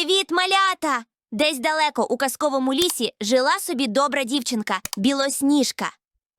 Привіт, малята! Десь далеко у казковому лісі жила собі добра дівчинка, білосніжка.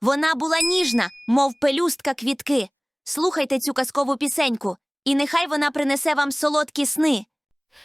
Вона була ніжна, мов пелюстка квітки. Слухайте цю казкову пісеньку, і нехай вона принесе вам солодкі сни.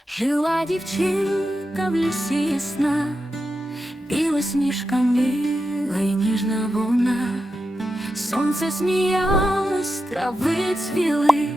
Жила дівчинка в лісі ясна, білосніжка мила і ніжна вона, сонце сміялось, трави цвіли,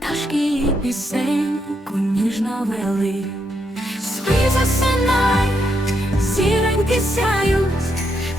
пташки пісеньку ніжно вели. Спи засинай, зіроньки сяють,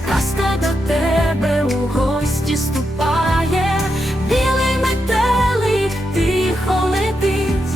казка до тебе у гості ступає, білий метелик тихо летить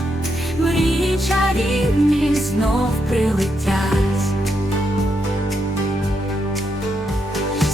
мрії чарівні знов прилетять.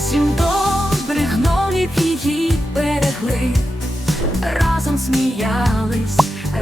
Сім добрих гномів її берегли, разом сміялись,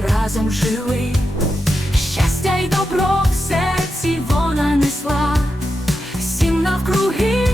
разом жили. Щастя й добро в серці вона несла, всім навкруги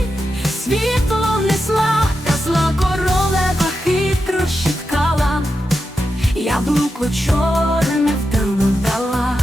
світло несла, та зла королева хитро щиткала. Яблуко чорне вдалу дала,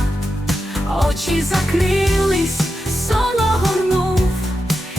очі закрились, сон огорнув,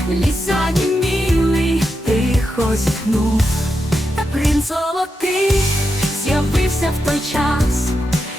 ліса німілий, тихо зітхнув, золотий з'явився в той час,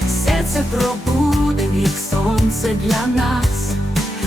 серце пробудив, як сонце для нас,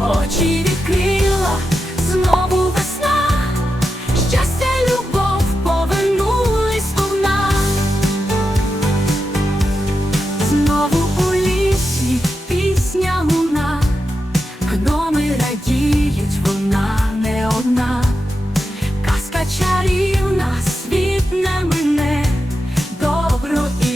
очі відкрила,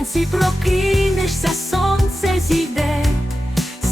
Вранці прокинешся, сонце зійде,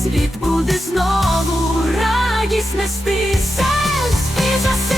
світ буде знову радість нести. Спи засинай,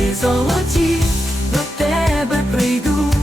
сни золоті до тебе прийдуть.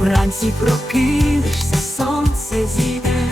Вранці прокинешся, сонце зійде,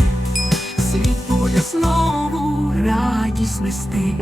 світ буде знову радість нести.